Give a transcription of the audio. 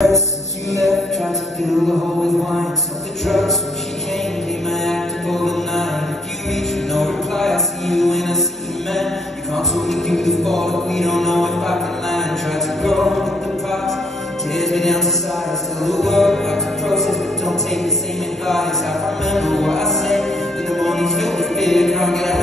Since you left, tried to fill the hole with wine. Stop the drugs when she came, be my active overnight. If you reach with no reply, I see you when I see you, man. You can't talk me through the fall, we don't know if I can lie Try to grow with the past, tears me down to size Tell the world how to process, but don't take the same advice. I remember what I said, in the mornings filled with fear Can't get out.